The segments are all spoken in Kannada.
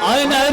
Aynen.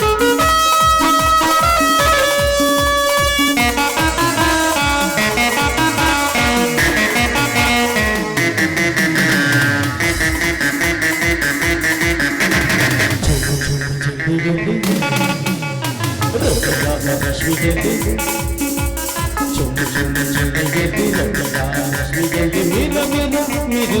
మీరు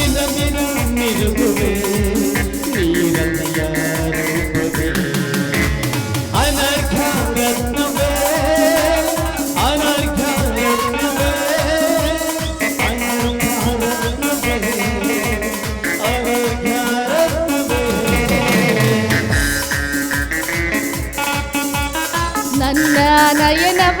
ನನ್ನ ನಯನವ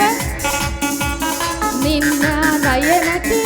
ನಿನ್ನ ನಯನಕ್ಕೆ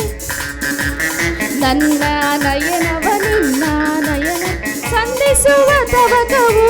ನನ್ನ ನಯನವ ನಿನ್ನ ನಯನ ಸಂಧಿಸುವ ತವಕವು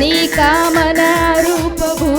ನೀ ಕಾಮನ ರೂಪವು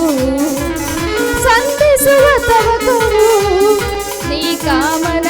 ಸಂಧಿಸುವ ತವಕವು ನೀ ಕಾಮನ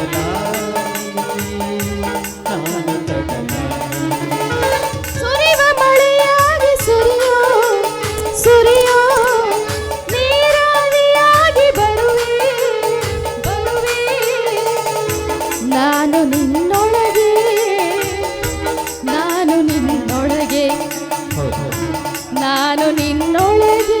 ನಾನು ನಿನ್ನೊಳಗೆ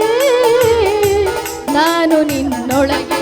ನಾನು ನಿನ್ನೊಳಗೆ.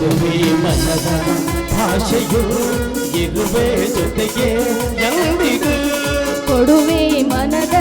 ಮನದ ಭಾಷೆಯು ಇರುವೆ ಜೊತೆಗೆ ಎಂದಿಗೂ ಕೊಡುವೆ ಮನದ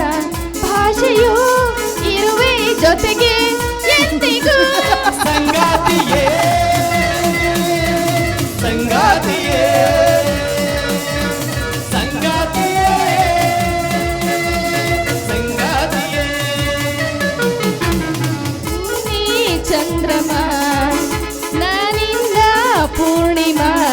ಭಾಷೆಯು ಇರುವೆ ಜೊತೆಗೆ ಎಂದಿಗೂ? ಸಂಗಾತಿಯೇ ಸಂಗಾತಿಯೇ ಸಂಗಾತಿಯೇ ಸಂಗಾತಿಯೇ. ಚಂದ್ರಮ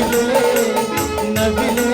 நபிலே நபிலே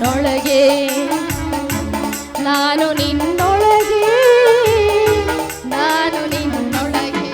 ನನ್ನೊಳಗೆ. ನಾನು ನಿನ್ನೊಳಗೆ. ನಾನು ನಿನ್ನೊಳಗೆ.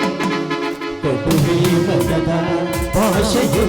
ಮತದ ಭಾಷೆಯು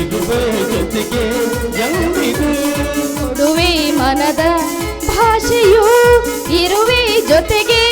ಇದುವೆ ಜೊತೆಗೆ ಎಂದಿಗೂ ಕೊಡುವೆ ಮನದ ಭಾಷೆಯು ಇರುವೆ ಜೊತೆಗೆ.